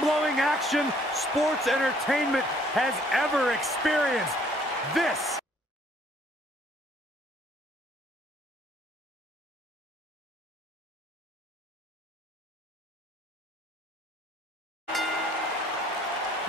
blowing action sports entertainment has ever experienced. This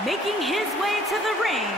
Making his way to the ring,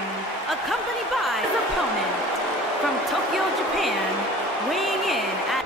accompanied by his opponent from Tokyo, Japan, weighing in at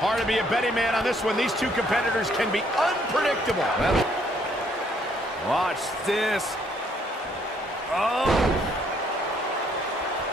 Hard to be a betting man on this one. These two competitors can be unpredictable. Well, watch this. Oh.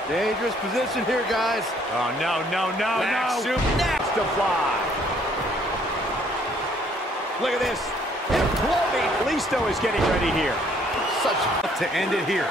Dangerous position here, guys. Oh, no, no, no, Back no. soup. Next to fly. Look at this. Imploding. Listo is getting ready here. Such to end it here.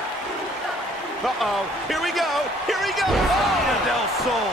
Uh-oh. Here we go. Here we go. Oh! Del Sol.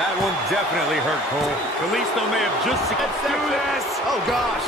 That one definitely hurt, Cole. Kalisto may have just... Let's do this. Oh, gosh.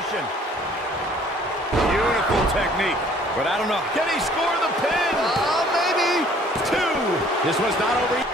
Position. Beautiful technique. But I don't know. Can he score the pin? Oh, maybe. Two. This one's not over. yet.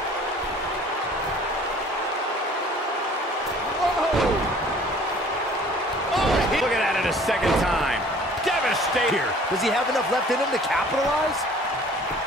Oh, he- looking at it a second time. Devastating. Here. Does he have enough left in him to capitalize?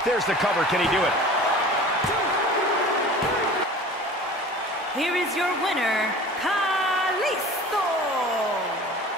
There's the cover. Can he do it? here is your winner, Kalisto.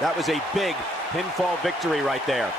That was a big pinfall victory right there.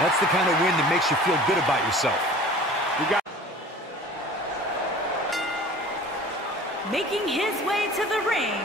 That's the kind of win that makes you feel good about yourself. You got Making his way to the ring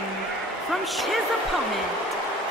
from his opponent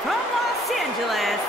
from Los Angeles,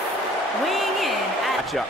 weighing in at matchup.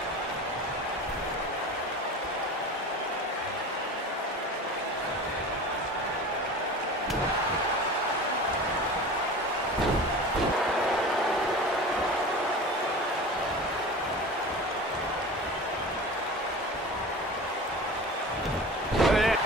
Look at it.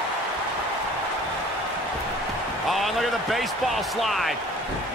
And look at the baseball slide.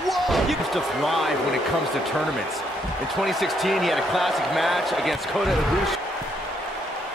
Whoa! He used to thrive when it comes to tournaments. In 2016, he had a classic match against Kota Ibushi.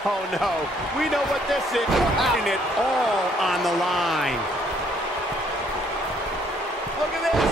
Oh no, we know what this is. Putting it all on the line. Look at this.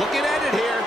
Looking at it here.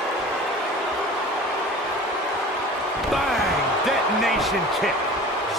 Bang! Detonation kick.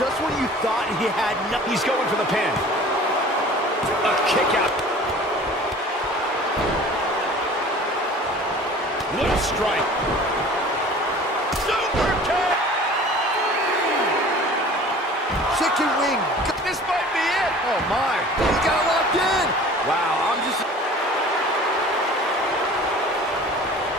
Just when you thought he had nothing. He's going for the pin. A kick out. Little strike. Super kick. Chicken wing. This might be it. Oh, my. He got locked in. Wow, I'm just...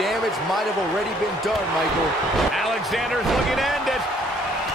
Damage might have already been done, Michael. Alexander's looking to end it.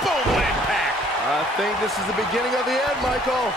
Boom, what impact. I think this is the beginning of the end, Michael.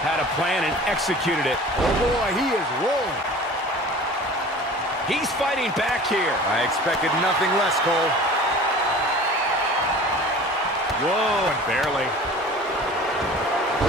Had a plan and executed it. Oh, boy, he is rolling. He's fighting back here. I expected nothing less, Cole. Whoa, and barely.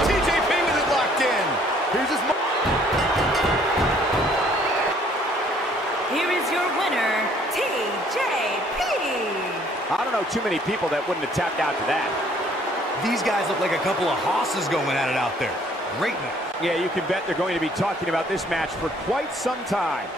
TJP with it locked in. Here's his... mo- here is your winner, TJP. I don't know too many people that wouldn't have tapped out to that. These guys look like a couple of hosses going at it out there. Great match. Yeah, you can bet they're going to be talking about this match for quite some time.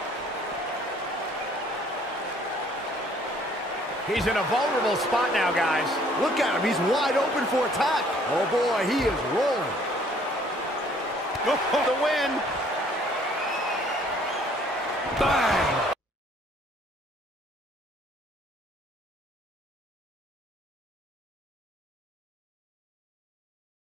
He's in a vulnerable spot now, guys. Look at him. He's wide open for attack. Oh, boy, he is rolling. The win. Bang!